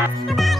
Bye.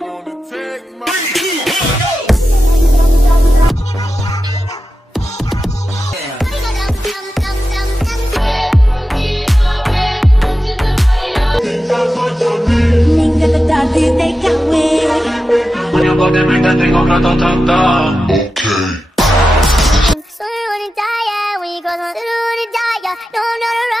or die, yeah. No, no, no, no.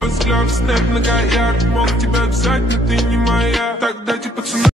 Взгляд снэп на гаяк Мог тебя взять, но ты не моя Тогда типа цена